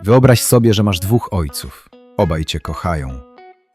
Wyobraź sobie, że masz dwóch ojców. Obaj cię kochają.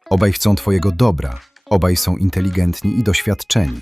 Obaj chcą twojego dobra. Obaj są inteligentni i doświadczeni.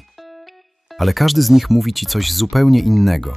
Ale każdy z nich mówi ci coś zupełnie innego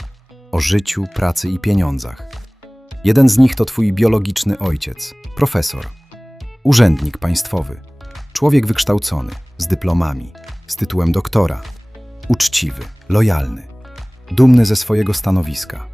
o życiu, pracy i pieniądzach. Jeden z nich to twój biologiczny ojciec, profesor, urzędnik państwowy, człowiek wykształcony, z dyplomami, z tytułem doktora, uczciwy, lojalny, dumny ze swojego stanowiska.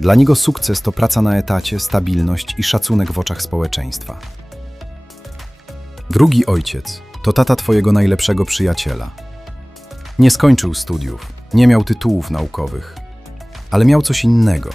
Dla niego sukces to praca na etacie, stabilność i szacunek w oczach społeczeństwa. Drugi ojciec to tata twojego najlepszego przyjaciela. Nie skończył studiów, nie miał tytułów naukowych, ale miał coś innego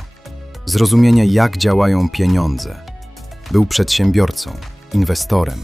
zrozumienie, jak działają pieniądze. Był przedsiębiorcą, inwestorem,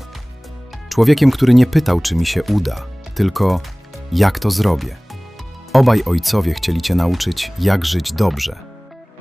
człowiekiem, który nie pytał, czy mi się uda, tylko jak to zrobię. Obaj ojcowie chcieli cię nauczyć, jak żyć dobrze,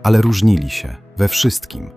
ale różnili się we wszystkim.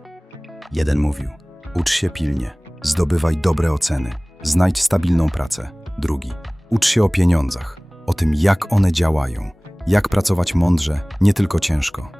Jeden mówił: ucz się pilnie, zdobywaj dobre oceny, znajdź stabilną pracę. Drugi: ucz się o pieniądzach, o tym, jak one działają, jak pracować mądrze, nie tylko ciężko.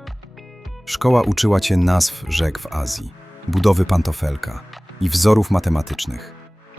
Szkoła uczyła cię nazw rzek w Azji, budowy pantofelka i wzorów matematycznych.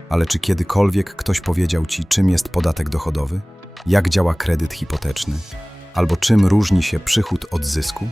Ale czy kiedykolwiek ktoś powiedział ci, czym jest podatek dochodowy? Jak działa kredyt hipoteczny? Albo czym różni się przychód od zysku?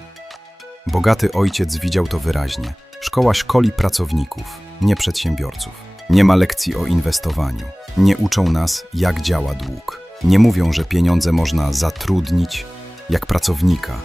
Bogaty ojciec widział to wyraźnie. Szkoła szkoli pracowników, nie przedsiębiorców. Nie ma lekcji o inwestowaniu. Nie uczą nas, jak działa dług. Nie mówią, że pieniądze można zatrudnić jak pracownika,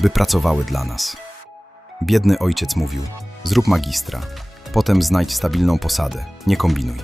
by pracowały dla nas. Biedny ojciec mówił: Zrób magistra, potem znajdź stabilną posadę, nie kombinuj.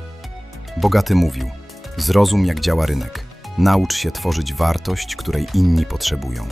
Bogaty mówił: Zrozum, jak działa rynek, naucz się tworzyć wartość, której inni potrzebują.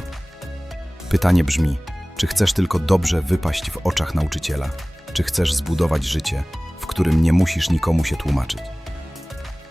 Pytanie brzmi: czy chcesz tylko dobrze wypaść w oczach nauczyciela, czy chcesz zbudować życie, w którym nie musisz nikomu się tłumaczyć?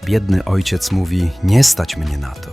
Biedny ojciec mówi: Nie stać mnie na to.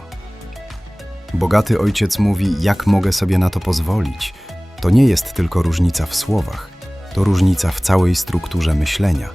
Bogaty ojciec mówi: Jak mogę sobie na to pozwolić? To nie jest tylko różnica w słowach, to różnica w całej strukturze myślenia.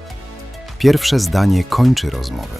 Pierwsze zdanie kończy rozmowę,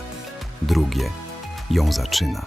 drugie ją zaczyna.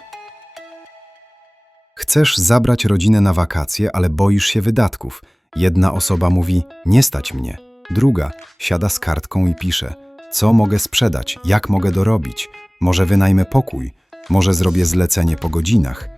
Chcesz zabrać rodzinę na wakacje, ale boisz się wydatków. Jedna osoba mówi: Nie stać mnie. Druga siada z kartką i pisze: Co mogę sprzedać? Jak mogę dorobić? Może wynajmę pokój? Może zrobię zlecenie po godzinach?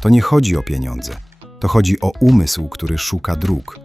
To nie chodzi o pieniądze. To chodzi o umysł, który szuka dróg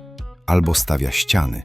albo stawia ściany.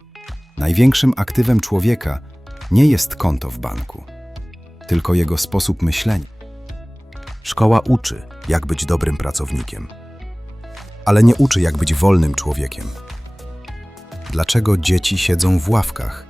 Największym aktywem człowieka nie jest konto w banku, tylko jego sposób myślenia. Szkoła uczy, jak być dobrym pracownikiem. ale nie uczy, jak być wolnym człowiekiem. Dlaczego dzieci siedzą w ławkach,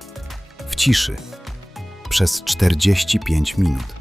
w ciszy, przez 45 minut?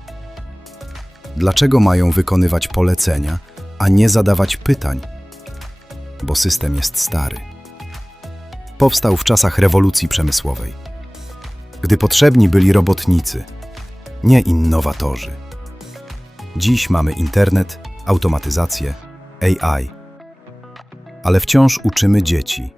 Dlaczego mają wykonywać polecenia, a nie zadawać pytań? Bo system jest stary. Powstał w czasach rewolucji przemysłowej, gdy potrzebni byli robotnicy, nie innowatorzy. Dziś mamy internet, automatyzację, AI ale wciąż uczymy dzieci,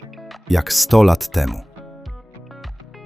jak 100 lat temu.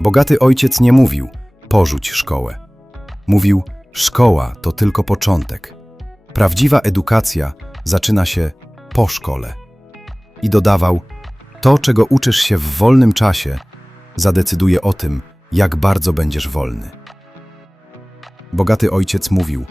Bogaty ojciec nie mówił: porzuć szkołę. Mówił: szkoła to tylko początek. Prawdziwa edukacja zaczyna się po szkole. I dodawał: to, czego uczysz się w wolnym czasie, zadecyduje o tym, jak bardzo będziesz wolny. Bogaty ojciec mówił: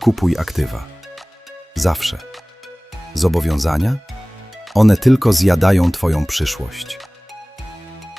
kupuj aktywa. Zawsze. Zobowiązania? One tylko zjadają Twoją przyszłość.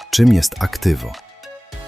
Czym jest aktywo?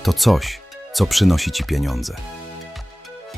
To coś, co przynosi Ci pieniądze.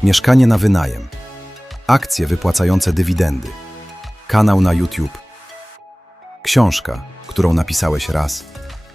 Mieszkanie na wynajem, akcje wypłacające dywidendy, kanał na YouTube, książka, którą napisałeś raz,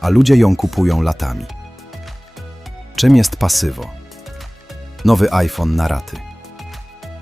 a ludzie ją kupują latami. Czym jest pasywo? Nowy iPhone na raty,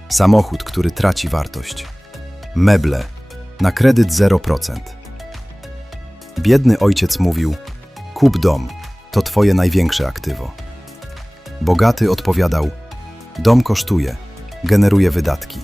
samochód, który traci wartość, meble na kredyt 0%. Biedny ojciec mówił: Kup dom, to twoje największe aktywo. Bogaty odpowiadał: Dom kosztuje, generuje wydatki.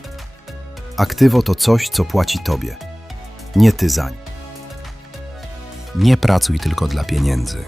Aktywo to coś, co płaci tobie, nie ty zań. Nie pracuj tylko dla pieniędzy.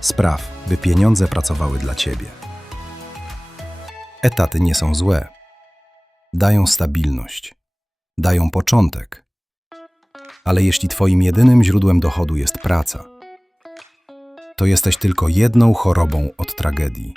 Spraw, by pieniądze pracowały dla ciebie. Etaty nie są złe. Dają stabilność, dają początek. Ale jeśli Twoim jedynym źródłem dochodu jest praca, to jesteś tylko jedną chorobą od tragedii.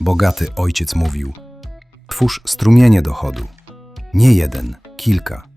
Bogaty ojciec mówił: Twórz strumienie dochodu. Nie jeden, kilka.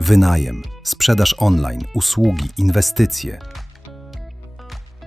Wynajem, sprzedaż online, usługi, inwestycje.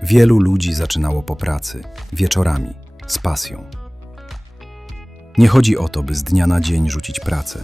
Wielu ludzi zaczynało po pracy, wieczorami, z pasją. Nie chodzi o to, by z dnia na dzień rzucić pracę.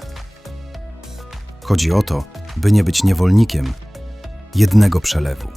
Chodzi o to, by nie być niewolnikiem jednego przelewu.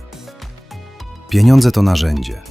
Pieniądze to narzędzie.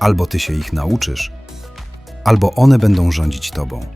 Albo ty się ich nauczysz, albo one będą rządzić tobą.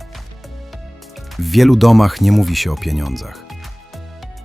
W wielu domach nie mówi się o pieniądzach.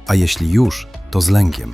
A jeśli już, to z lękiem.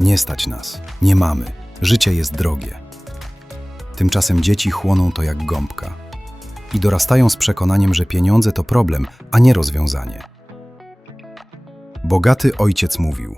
Nie stać nas, nie mamy, życie jest drogie. Tymczasem dzieci chłoną to jak gąbka i dorastają z przekonaniem, że pieniądze to problem, a nie rozwiązanie. Bogaty ojciec mówił: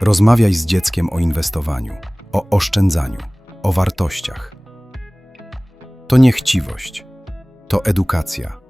Rozmawiaj z dzieckiem o inwestowaniu, o oszczędzaniu, o wartościach. To nie chciwość, to edukacja.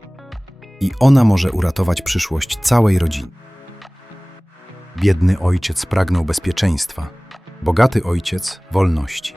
I ona może uratować przyszłość całej rodziny. Biedny ojciec pragnął bezpieczeństwa, bogaty ojciec wolności.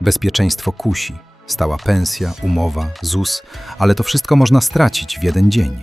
Bezpieczeństwo kusi, stała pensja, umowa, ZUS, ale to wszystko można stracić w jeden dzień.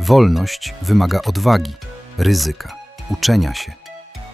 Wolność wymaga odwagi, ryzyka, uczenia się,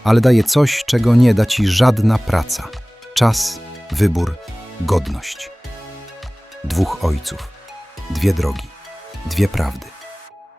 ale daje coś, czego nie da ci żadna praca: czas, wybór, godność. Dwóch ojców, dwie drogi, dwie prawdy.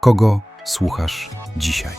Kogo słuchasz dzisiaj?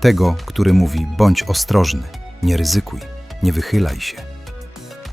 Tego, który mówi: bądź ostrożny, nie ryzykuj, nie wychylaj się.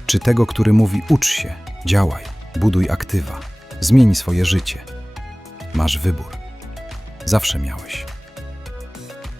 Czy tego, który mówi: ucz się, działaj, buduj aktywa, zmień swoje życie? Masz wybór. Zawsze miałeś.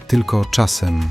Tylko czasem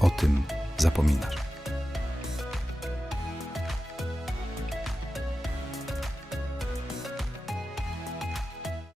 o tym zapominasz.